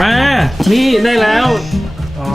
มา นี่ได้แล้วอ๋อ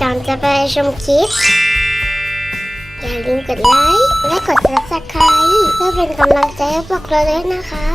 ก่อนจะไปชมคลิป อย่าลืมกดไลค์ และกด subscribe เพื่อเป็นกำลังใจให้พวกเราด้วยนะคะ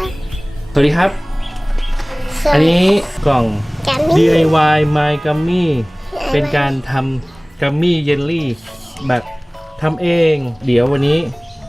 สวัสดีครับ ส่วอันนี้กล่อง แกมมี่ DIY My Gummy เป็นการทำกัมมี่เยลลี่แบบ ทำเอง เดี๋ยววันนี้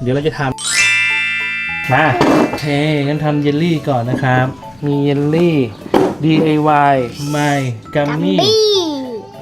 เดี๋ยวเราจะทำมาโอเคงั้นทำเยลลี่ก่อนนะครับ มีเยลลี่ DIY My กัม Gummy บี้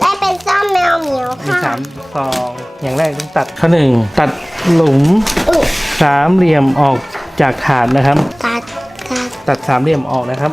ได้เป็นซ่อมแมวเหมียวมีค่ะสามซองอย่างแรกต้องตัดข้อหนึ่งตัดหลุมอุ๊ยสามเหลี่ยมออกจากถาดนะครับ ตัดตัดตัดสามเหลี่ยมออกนะครับ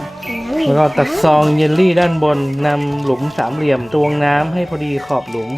แล้วก็ตัดซองเยลลี่ด้านบนนำหลุมสามเหลี่ยมตวงน้ำให้พอดีขอบหลุม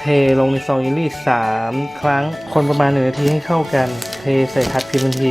เทลงในซองเยลลี่สามครั้ง คนประมาณหนึ่งนาทีให้เข้ากัน เทใส่ทัดพิมพ์ทันที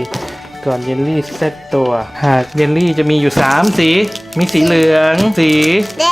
ก่อนเยลลี่เซตตัว หากเยลลี่จะมีอยู่ 3 สี มีสีเหลือง สี แด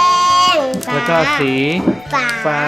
งแล้วก็สีฟ้าฟ้า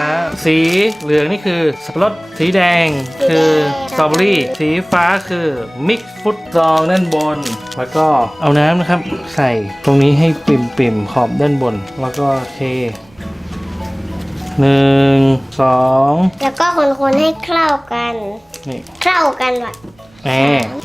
สีเหลืองนี่คือสับปะรด สีแดงสีแดงคือสตรอเบอรี่ สีฟ้าคือมิกซ์ฟุตซองด้านบน แล้วก็เอาน้ำนะครับ ใส่ตรงนี้ให้ปิ่มๆขอบด้านบน แล้วก็เท หนึ่งสองแล้วก็คนๆให้เข้ากันนี่เข้ากันว่ะแหม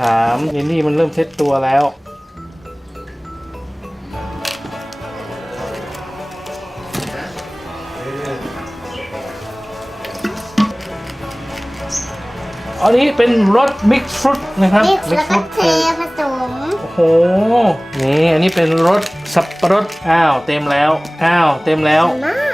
สามเยลลี่มันเริ่มเซตตัวแล้ว อันนี้เป็นรสมิกซ์ฟรุตนะครับนี่มิกแล้วซ์ฟก็รุตเทคือผสมโอ้โห นี่ อันนี้เป็นรสสับปะรด อ้าว เต็มแล้ว อ้าว เต็มแล้ว มาก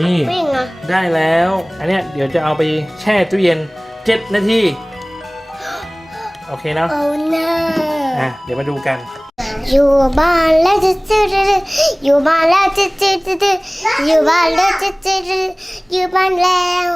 นี่วิ่งอะได้แล้ว อันเนี้ยเดี๋ยวจะเอาไปแช่ตู้เย็น7นาทีโอเคเนาะโอ้น่าอะเดี๋ยวมาดูกัน อยู่บ้านแล้วจะจืดอยู่บ้านแล้วจะจืดอยู่บ้านแล้วจะจืดอยู่บ้านแล้ว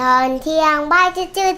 ตอนเที่ยงบ่ายจะจืด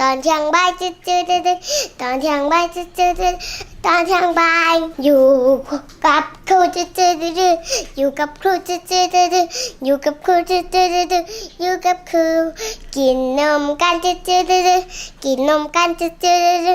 ตอนเที่ยงบ่ายจะจืดตอนเที่ยงบ่ายจะจืดตอนเที่ยงบ่ายอยู่กับครูจะจืดอยู่กับครูจะจืดอยู่กับครูจะจืดอยู่กับครูกินนมกันจะจืดกินนมกันจะจืด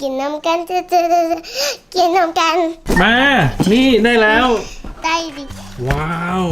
กินนมกันจะจืดกินนมกันมา นี่ได้แล้ว ได้ดิว้าว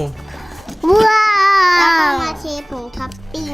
ว้าวแล้วก็มาเทผงท็อปปิ้ง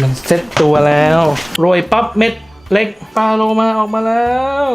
มันเซ็ตตัวแล้วโรยปั๊บเม็ดเล็กปลาโลมาออกมาแล้ว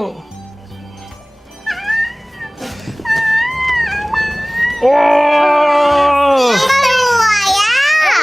โอ้สวยอะ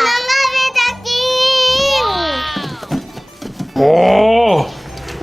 น้องก็ไม่จะกินโอ้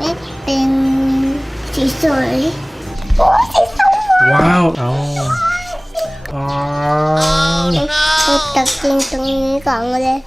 นี่เป็นสีสวยโอ้สีสวยว้าวเอาอ๋อเราตักกินตรงนี้ก่อนเลย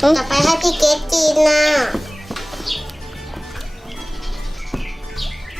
ต่อไปให้พี่เกดกินนะ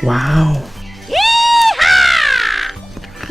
ว้าว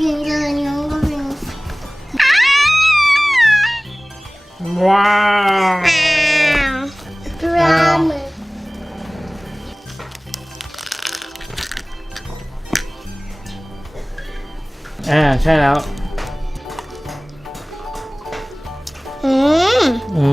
กินเลยน้องก็เป็นว้าวปลาหมึกอ่าใช่แล้ว อืมอื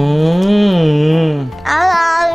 มอร่อย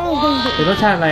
เป็นรสชาติอะไร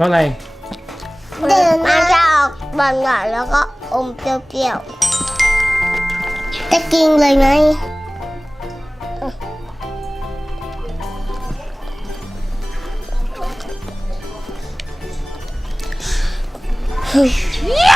รสอะไร เดินมันจะออก หวานหวานๆแล้วก็อมเปรี้ยวๆจะกินเลยไหม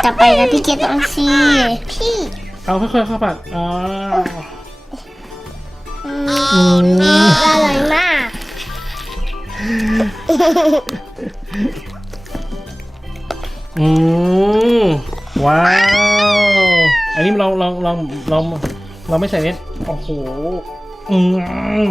ต่อไปนะพี่เกดต้องซีพี่ เอาค่อยๆเข้าปากอ๋ออือืมมอร่อยมาก อืม ว้าว อันนี้ลองลองลองลองเราไม่ใส่เน็ตโอ้โหอืม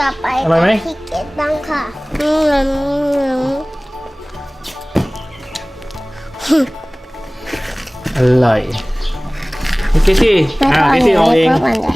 ต่อไปอร่อยไหม พี่เกดบ้างค่ะอืมอร่อยนี่เกซี่อ่าเกซี่เอาเองมันใหญ่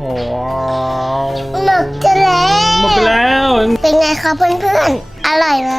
ว้าวหมดจะแล้วหมดไปแล้ว เป็นไงคะเพื่อนๆ อร่อยไหม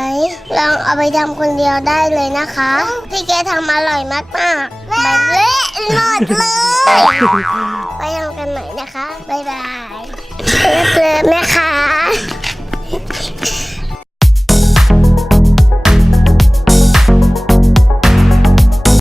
ลองเอาไปทำคนเดียวได้เลยนะคะ พี่แกทำอร่อยมากมากแบบเละหมดเลย ไปทำกันใหม่นะคะ บ๊ายบาย